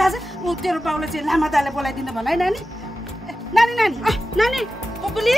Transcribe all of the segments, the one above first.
जा ऊ तेरो बाउले चाहिँ लामा दाले बोलाइदिनु भन है नानी नानी नानी नानी पुकुली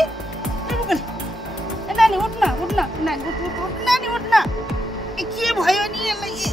ए नानी उठ न उठ न नानी उठ उठ नानी उठ न। ए के भयो नि यसलाई?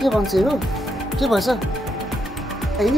के भन्छ हो के भएछ? होइन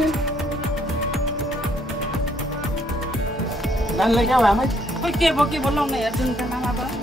नानीलाई क्या भयो आमै? खोइ के भयो के बोलाउन हेर्छु नि त मामा भयो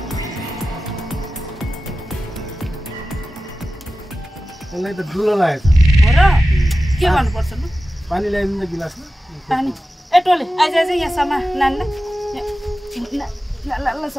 यसलाई त डुलो लागेको छ हो र के गर्नुपर्छ लु पानी ल्याइदिनु त गिलासमा पानी ए टोले आइज आइज यहाँसम्म नानीलाई यहाँ, ल ल। ल,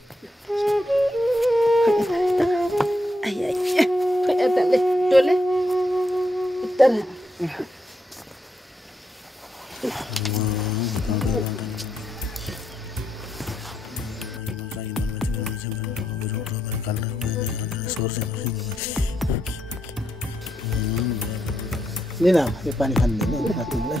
लिन यो पानी खाँदैन नातिनीलाई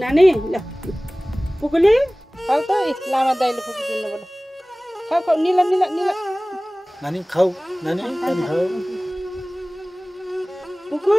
नानी ल। पुकुली खाऊ त लामा दाइले पुगिदिनु बोल खाऊ खाऊ निला निला निला। नानी खाऊ। नानी पानी खाऊ। पुकु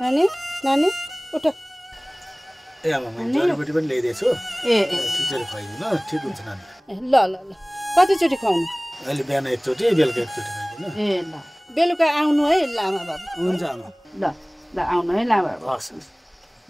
नानी नानी उठ। ए आमा मैले जडीबुटी पनि ल्याइदिएको छु ए ए। ठिकसँग खुवाइदिनु ठिक हुन्छ नानी। ल ल ल। कतिचोटि खुवाउनु? अहिले बिहान एकचोटि बेलुका एकचोटि ए ल। बेलुका आउनु है लामा बाबु। हुन्छ आमा। ल ल आउनु है लामा बाबु। हस्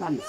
नानी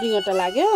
डिङ्गटा लाग्यो?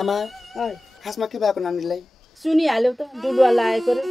आमा है। खासमा के भएको नानीलाई? सुनिहाल्यौ त डुलुवा लागेको रे।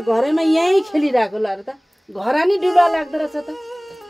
घरैमा यहीँ खेलिरहेको ल अरे त। घरानी डुलुवा लाग्दो रहेछ त।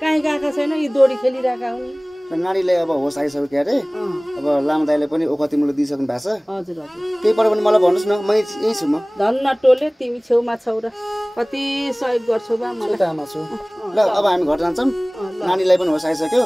कहीँ गएका छैन यी दोडी खेलिरहेका हुन्। नानीलाई अब होस आइसक्यो क्या अरे? अब लामा दाइले पनि ओखती मूल्य दिइसक्नु भएको छ। हजुर हजुर। केही पऱ्यो भने मलाई भन्नुहोस् न म यहीँ छु म। धन्न टोले तिमी छेउमा छौ र। कति सहयोग गर्छौ बा मलाई। आमा छु। ल। अब हामी घर जान्छौँ। नानीलाई पनि होस आइसक्यो।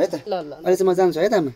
है त? अहिले चाहिँ म जान्छु है त आमा?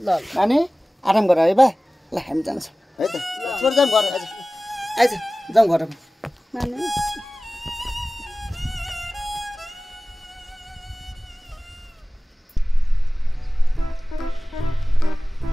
ल नानी आराम गर है बा। ल हामी जान्छौँ है त? छोड जाउँ घर आइज। आइज जाउँ घर।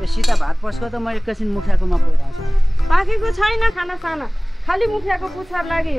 सिधा भात पस्को त म एकैछिन मुखियाकोमा गएर आउँछु। पाकेको छैन खाना साना। खालि मुखियाको पुछार लागि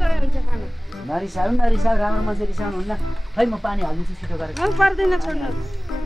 गरे हुन्छ खाना। नरिसाउ नरिसाउ राम्रो मान्छे रिसाउनु हुन्न। खै म पानी हालिदिन्छु छिटो गरेर। पर्दैन छोड्नु।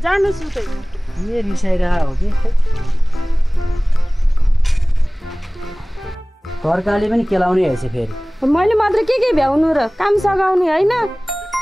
जानुहोस् उतै के रिसाइरह हो कि? कर्काले पनि केलाउने रहेछ फेरि। मैले मात्र के के भ्याउनु र? काम सघाउने होइन।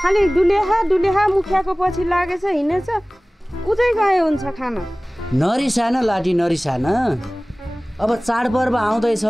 खालि डुलेहा डुलेहा मुखियाको पछि लागेछ हिँडेछ। उतै गए हुन्छ खाना। नरिसान लाटी नरिसान। अब चाडपर्व आउँदैछ।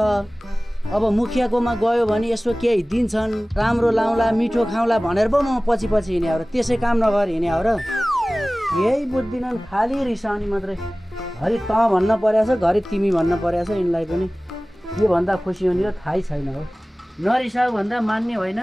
अब मुखियाकोमा गयो भने यसो केही दिन्छन्। राम्रो लाउँला मिठो खाउँला भनेर पो म पछि पछि हिँडे हो र त्यसै काम नगरेर हिँडे हो र। केही बुझ्दिनन् खालि रिसाउने मात्रै। घरि त भन्न परेछ घरि तिमी भन्न परेछ यिनलाई पनि। के भन्दा खुसी हुने हो थाहै छैन हो। नरिसाउ भन्दा मान्ने होइन।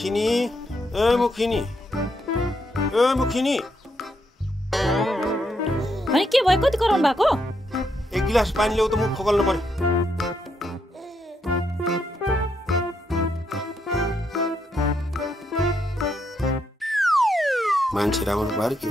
मुखिनी ए मुखिनी ए मुखिनी के भयो कति कराउनु भएको एक गिलास पानी ल्याउ त मुख खोकल्नु पर्यो मान्छे राम्रो भयो के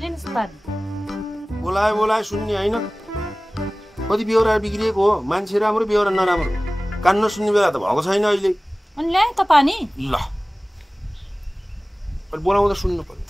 लिनुहोस् पानी बोलायो बोलायो सुन्ने होइन कति बेहोरा बिग्रिएको हो मान्छे राम्रो बेहोरा नराम्रो कान नसुन्ने बेला त भएको छैन अहिले अनि ल्याएँ त पानी ल बोलाउँदा सुन्नु पर्यो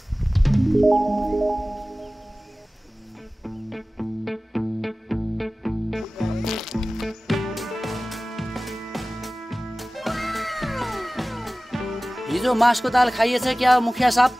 हिजो मासको दाल खाइएछ क्या मुखिया साहब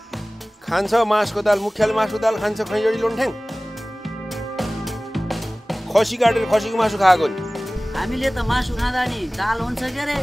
खान्छ मासको दाल मुखियाले मासको दाल खान्छ खैजडी लोन्ठ्याङ खसी काटेर खसीको मासु खाएको नि हामीले त मासु खाँदा नि दाल हुन्छ के अरे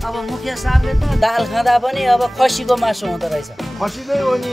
अब मुखिया साहबले त दाल खाँदा पनि अब खसीको मासु हुँदो रहेछ। खसीकै हो नि।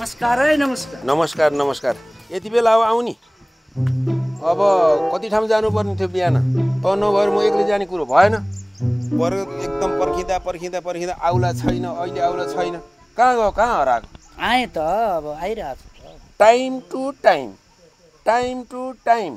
नमस्कार है नमस्कार। नमस्कार नमस्कार। यति बेला अब आउने। अब कति ठाउँ जानुपर्ने थियो बिहान? त नभएर म एक्लै जाने कुरो भएन। पर एकदम पर्खिँदा पर्खिँदा पर्खिँदा आउला छैन अहिले आउला छैन। कहाँ गयो कहाँ हराएको? आएँ त अब आइरहेको time to time time to time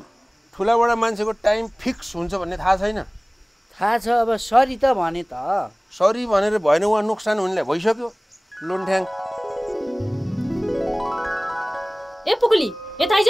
ठुलाबडा मान्छेको टाइम फिक्स हुन्छ भन्ने थाहा छैन? थाहा छ अब सरी त भने त। सरी भनेर भएन उहाँ नोक्सान हुनेलाई भइसक्यो लोनठ्याङ। ए पुगली यता आइज।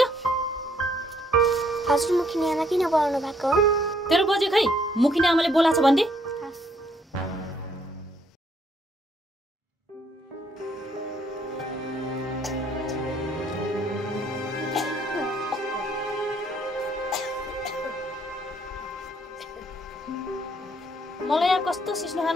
हजुर मुखिनी आमा किन बोलाउनु भएको तेरो बजे खै मुखिने आमाले बोलाएको छ भन्दै।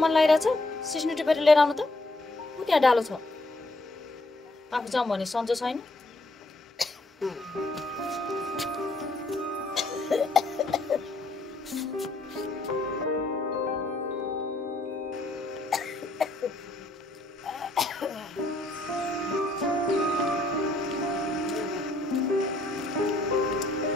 मन लागिरहेछ? सिस्नो टिपेर लिएर आउनु त? ऊ त्यहाँ डालो छ। आफू जाउँ भने सन्चो छैन।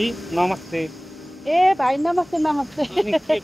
दिदी नमस्ते। ए भाइ नमस्ते नमस्ते। के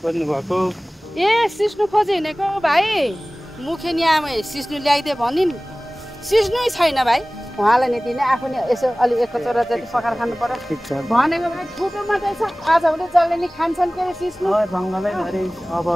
ए सिस्नु खोजे हिँडेको भाइ। मुखेनी आमा सिस्नु ल्याइदिए भनिन्। सिस्नै छैन भाइ। उहाँलाई नि दिने आफू नि यसो अलि एक कचौरा जति पकाएर खानु पर्यो। भनेको भाइ ठुलो मात्रै छ। आज भने जसले नि खान्छन् के अरे सिस्नु? अब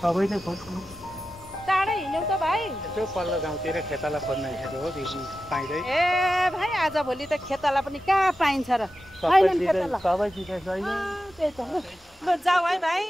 सबैले खोज्नु हिँड्यौ त भाइ। यसो पल्लो गाउँतिर खेताला हिँडेको हो दिदी पाइँदै। ए भाइ आज भोलि त खेताला पनि कहाँ पाइन्छ र? ल ल जाऊ है भाइ।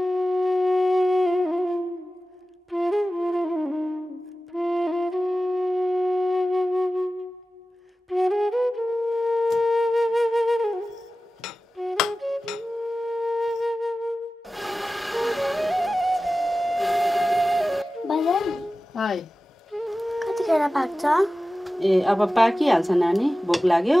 भाग्छ ए अब पाकिहाल्छ नानी भोक लाग्यो?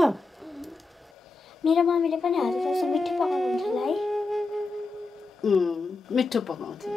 मेरो मम्मीले पनि हजुर जस्तो मिठो पकाउनुहुन्छ होला है। मिठो पकाउँथ्यो।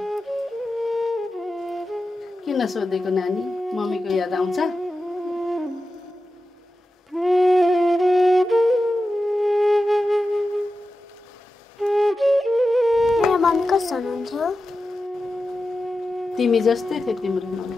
किन सोधेको नानी? मम्मीको याद आउँछ? तिमी जस्तै थियो तिम्रो मम्मी।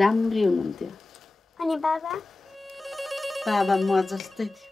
राम्री हुनुहुन्थ्यो। अनि बाबा बाबा म जस्तै थियो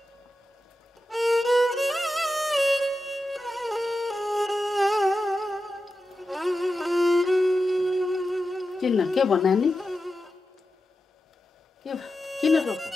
किन के भो नानी के? किन रोको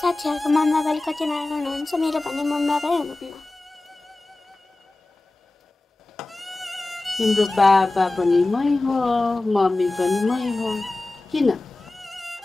साथीहरूको मम्मी बाबाले कति माया गर्नुहुन्छ मेरो भन्ने मम्मी बाबै हुनुहुन्न तिम्रो बाबा पनि मै हो मम्मी पनि मै हो किन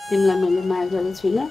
तिमीलाई मैले माया गरेको छुइनँ।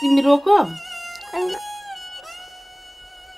तिमी रोको?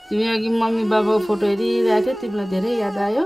तिमी अघि मम्मी बाबाको फोटो हेरिरहेको थियो तिमीलाई धेरै याद आयो।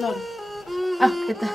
ल यता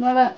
मलाई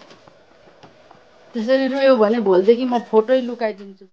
त्यसरी रोयो भने भोलिदेखि म फोटै लुकाइदिन्छु।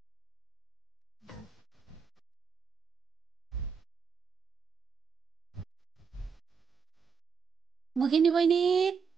मुखिनी बहिनी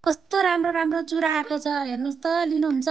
कस्तो राम्रो राम्रो चुरा आएको छ हेर्नुहोस् त लिनुहुन्छ।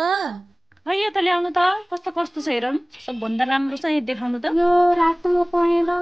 खै यो त ल्याउनु त कस्तो कस्तो छ हेरौँ। सबभन्दा राम्रो छ यहाँ देखाउनु त। यो रातो पहेँलो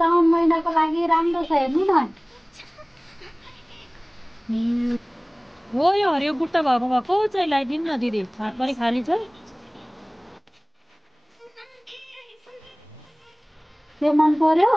साउन महिनाको लागि राम्रो छ हेर्नु न। हो यो हरियो बुट्टा भएको भएको चाहिँ लगाइदिनु न दिदी? हात पनि खाली छ। त्यो मन पर्यो?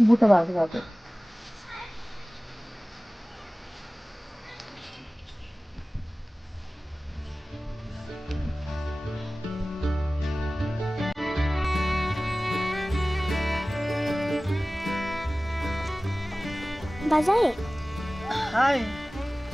मोटो भएको भएको बाजै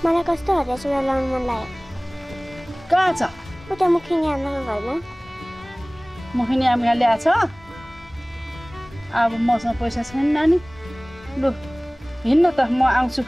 मलाई कस्तो हरिया चुरा लाउनु मन लाग्यो कहाँ छ उता मुखिनी आमाको घरमा मुखिनी आमा ल्याएको छ अब मसँग पैसा छैन नानी लु हिँड्नु त म आउँछु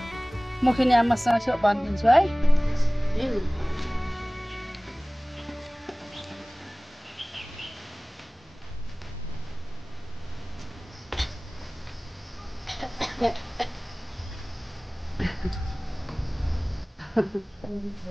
मुखिनी आमासँग यसो भनिदिन्छु है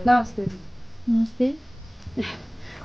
नमस्ते नमस्ते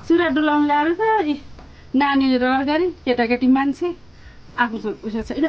चुरा डुलाउनु ल्याएर त नानी र अगाडि केटाकेटी मान्छे आफूसँग पैसा छैन।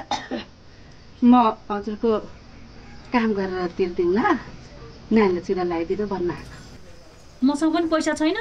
म हजुरको काम गरेर तिर्दिनँ नानीले चुरा लगाइदिनु भन्न मसँग पनि पैसा छैन।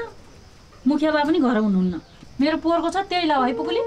मुखिया बा पनि घर हुनुहुन्न। मेरो पोहोरको छ त्यही लाऊ है पुगुली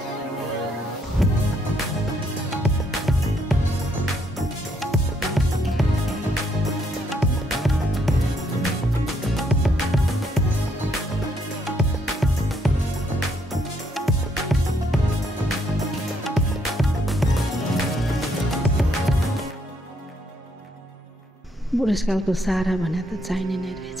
बुढेसकालको सारा भने त चाहिने नै रहेछ।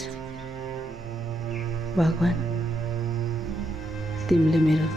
भगवान् तिमीले मेरो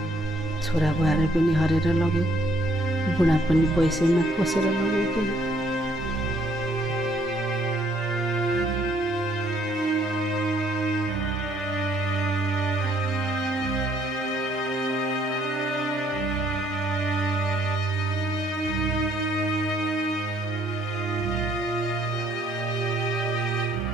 छोरा बुहारी पनि हरेर लग्यौ बुढा पनि वैसैमा कोसेर लग्यौ कि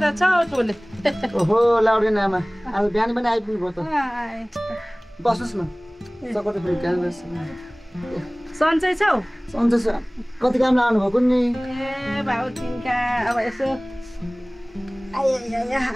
त छ टोले ओहो लाउडेन आमा। आज बिहान पनि आइपुग्नु भयो त। बस्नुहोस् न। सकट फेरि बिहान बस्छ। सन्चै छौ? सन्चै छ। कति काम लानु भएको नि? ए भाउ तिनका अब यसो।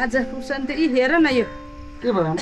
आज फुर्सन त यी हेर न यो। के भयो?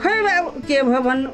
खै बाबु के भयो भन्नु?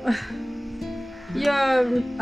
यो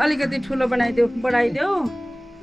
अलिकति ठुलो बनाइदेऊ बढाइदेऊ।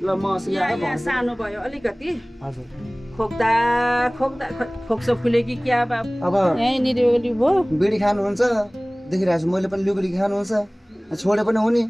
ल म सानो भयो अलिकति। हजुर। खोक्दा खोक्दा खै, खोक्सो फुल्यो कि क्या बाबु? अब यहीँनिर ओली भयो बिडी खानुहुन्छ? देखिरहेको छु मैले पनि लुबिडी खानुहुन्छ। छोडे पनि हो नि।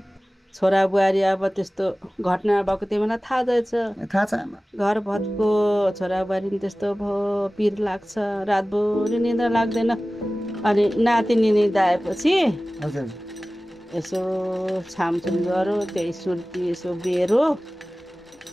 छोरा बुहारी अब त्यस्तो घटना भएको तिमीलाई थाहा रहेछ थाहा छ घर भत्को छोरा बुहारी पनि त्यस्तो भयो पिर लाग्छ। रातभरि निद्रा लाग्दैन। अनि नातिनी निदा आएपछि हजुर। यसो छामछुम गरो त्यही सुर्ती यसो बेरो।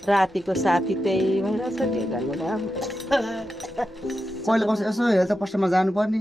रातिको साथी त्यही भइरहेछ के गर्नु र अब कहिले कसो यसो हेल्थ पोस्टमा जानुपर्ने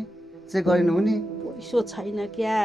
चेक गरिनु हुने पैसो छैन क्या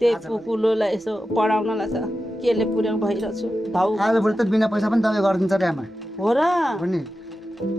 त्यही कुकुलोलाई यसो पढाउनलाई छ केले पुर्याउ भइरहेछु धाउ आजभोलि त बिना पैसा पनि दबाई गरिदिन्छ रे आमा हो र नि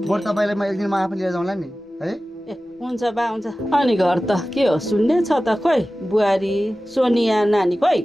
बरु तपाईँलाई म एक दिन म आफै लिएर जाउँला नि है ए हुन्छ बा हुन्छ अनि घर त के हो सुन्ने छ त खोइ बुहारी सोनिया नानी खोइ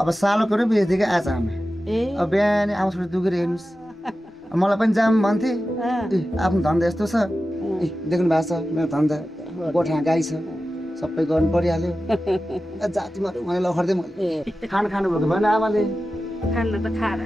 अब सालोको र बेच्दै क्या आज आमा ए अब बिहानै आमा छोरी दुखेर हेर्नुहोस् मलाई पनि जाम भन्थे। ए आफ्नो धन्दा यस्तो छ। ए देख्नु भएको छ मेरो धन्दा गोठा गाई छ। सबै गर्नु परिहाल्यो। ए, जातिमा मैले लखर्दै मैले खाना खानु भएको भएन आमाले? खान्न त खाएर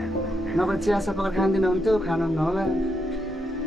नभए चिया सपा खाँदिन हुन्थ्यो खानु नहोला।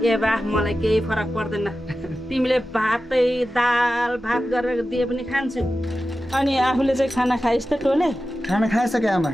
ए बा मलाई केही फरक पर्दैन। तिमीले भातै दाल भात गरेर दिए पनि खान्छु। अनि आफूले चाहिँ खाना खाइस् त टोले? खाना खाइसक्यो आमा।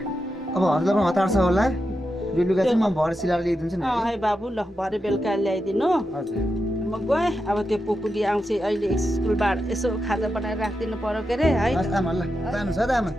अब हजुरलाई हतार छ होला। बेलुका चाहिँ म भर सिलाएर ल्याइदिन्छु नि है। बाबु ल भरे बेलुका ल्याइदिनु। हजुर। म गएँ अब त्यो पुपुली आउँछ अहिले स्कुलबाट यसो खाजा बनाएर राखिदिनु पर्यो के अरे है? आमा आमा।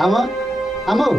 आमा आमा हौ,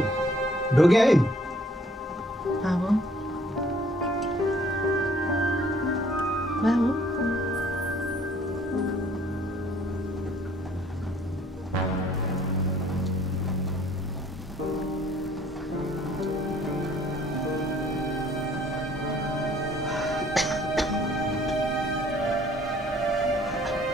you.